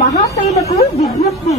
మహాశైలకు విజ్ఞప్తి.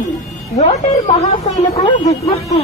ఓటర్ మహాశైలకు విజ్ఞప్తి.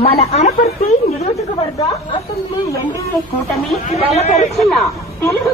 మన అనపర్తి నియోజకవర్గ అసెంబ్లీ ఎన్డీఏ కూటమి బలపరిచిన తెలుగు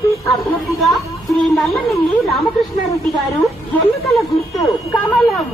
బీజేపీ అభ్యర్థిగా శ్రీ నల్లమిల్లి రామకృష్ణారెడ్డి గారు ఎన్నికల గుర్తు కమలం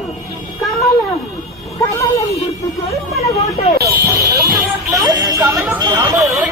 కమలం కమలం గుర్తుకే మన ఓటు.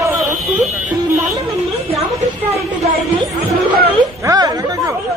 గుర్తు శ్రీ నల్లమిల్లి రామకృష్ణారెడ్డి గారిని శ్రీమతి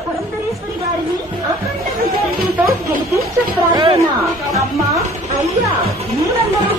పురంధరేశ్వరి గారిని అఖండ మెజారిటీతో గెలిపించే ప్రార్థన. అమ్మా అయ్యా మీరందరూ